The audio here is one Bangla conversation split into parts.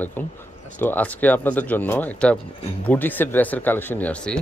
আলাইকুম। তো আজকে আপনাদের জন্য একটা বুটিক্সের ড্রেসের কালেকশন নিয়ে আসছি।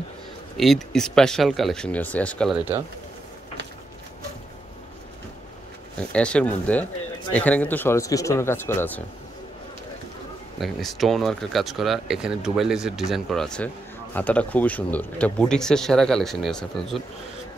ঈদ স্পেশাল কালেকশন নিয়ে আসছি অ্যাশ কালার এটা। অ্যাশের মধ্যে, এখানে কিন্তু সরস্কি স্টোনের কাজ করা আছে। দেখেন স্টোন ওয়ার্কের কাজ করা, এখানে দুবাই লেজের ডিজাইন করা আছে। হাতাটা খুবই সুন্দর। এটা বুটিক্সের সেরা কালেকশন নিয়ে আসছে আপনাদের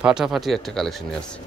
ফাটাফাটি একটা কালেকশন নিয়ে আসছে।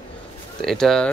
তো এটার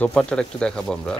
দোপাট্টাটা একটু দেখাবো আমরা।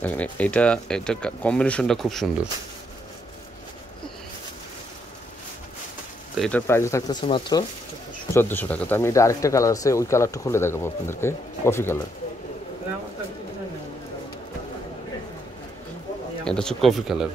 দেখেন এটা এটা কম্বিনেশনটা খুব সুন্দর। তো এটার প্রাইস থাকতেছে মাত্র চোদ্দোশো টাকা। তো আমি এটা আরেকটা কালার আছে, ওই কালারটা খুলে দেখাবো আপনাদেরকে কফি কালার এটা হচ্ছে কফি কালার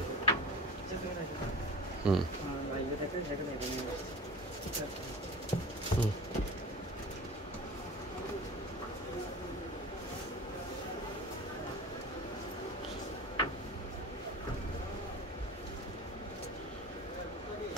হুম।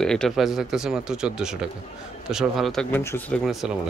তো এটার প্রাইস থাকতেছে মাত্র চোদ্দোশো টাকা। তো সবাই ভালো থাকবেন সুস্থ থাকবেন আসসালামু